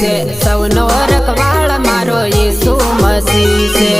છે. સૌનો રખવાળ મારો ઈસુ મસીહ છે.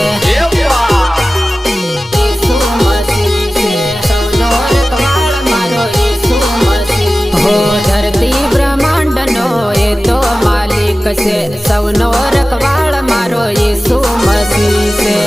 ધરતી બ્રહ્માંડનો એ તો માલિક છે. સૌનો રખવાળ મારો ઈસુ મસીહ છે.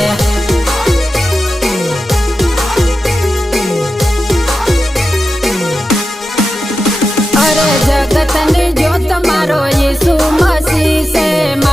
અરે જગતને જો તમારો ઈસુ dice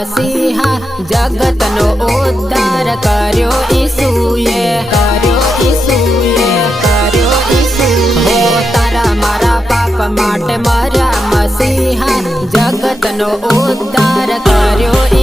મસીહા જગતનો ઉદ્ધાર કર્યો ઈસુએ કર્યો ઈસુએ કર્યો ઈસુએ તારા મારા પાપ માટે મારા મસીહા જગતનો ઉદ્ધાર કર્યો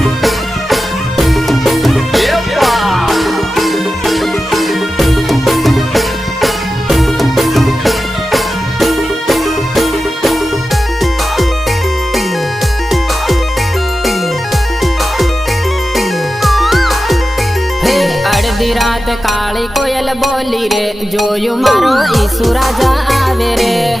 કાળી કોયલ બોલી રે, જોયું મારો ઈસુ રાજા આવે રે.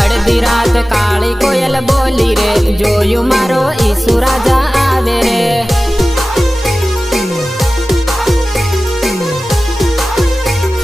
અડધી રાત કાળી કોયલ બોલી રે, જોયું મારો ઈસુ રાજા આવે રે.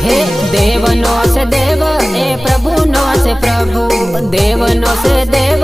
હે દેવનો છે દેવ, એ પ્રભુનો છે પ્રભુ, દેવનો છે દેવ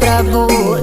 પ્રભુ,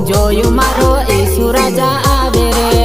જોયું મારો ઈસુ રાજા આવે રે.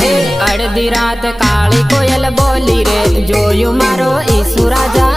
હે અડધી રાત કાળી કોયલ બોલી રે, જોયું મારો ઈસુ રાજા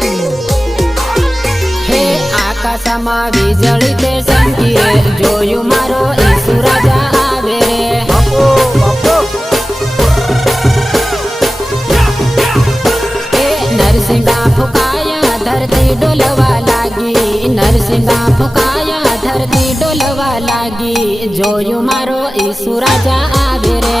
ધરતી ડોલવા લાગી, નરસિંહા ફુકાયા ધરતી ડોલવા લાગી, જોયું મારો ઈસુ રાજા આવે રે.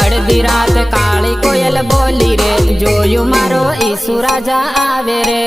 અડધી રાત કાળી કોયલ બોલી રે, જોયું મારો ઈસુ રાજા આવે રે.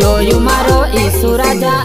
જોયું મારો ઈસુ રાજા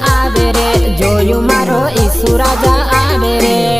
મારો ઈસુ રાજા આવે રે.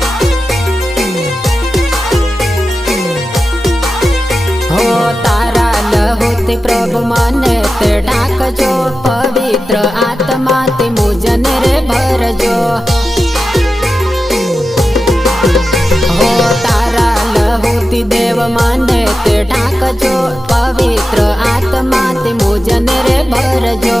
તે ઢાકજો, પવિત્ર આત્મા તે મોજન રે ભરજો.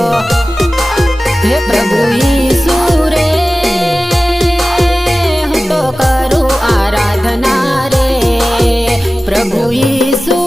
હે પ્રભુ ઈસુ રે, હું તો કરું આરાધના રે. પ્રભુ ઈસુ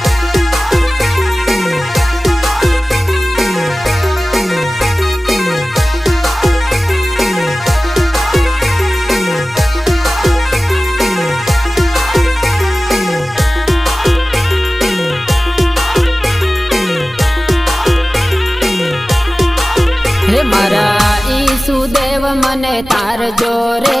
મને તાર જોરે,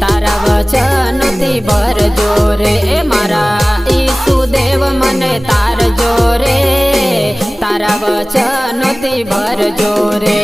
તારા વચનથી ભર જોરે. એ મારા ઈસુ દેવ મને તાર જોરે, તારા વચનથી ભર જોરે.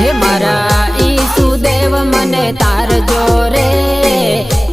હે મારા ઈસુ દેવ મને તાર જોરે,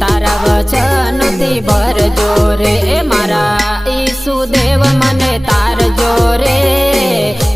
તારા વચનથી ભર જોરે. એ મારા દેવ મને તાર જોરે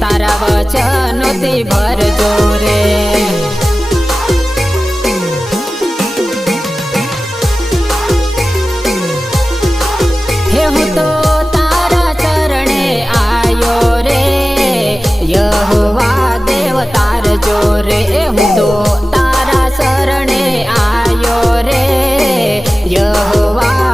તારા વચનોથી ભરજો રે.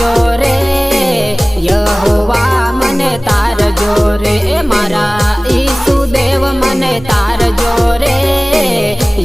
જોરે રે યહોવા મને તાર જોરે મારા ઈસુ દેવ મને તાર જોરે,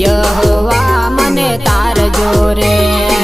યહોવા મને તાર જોરે.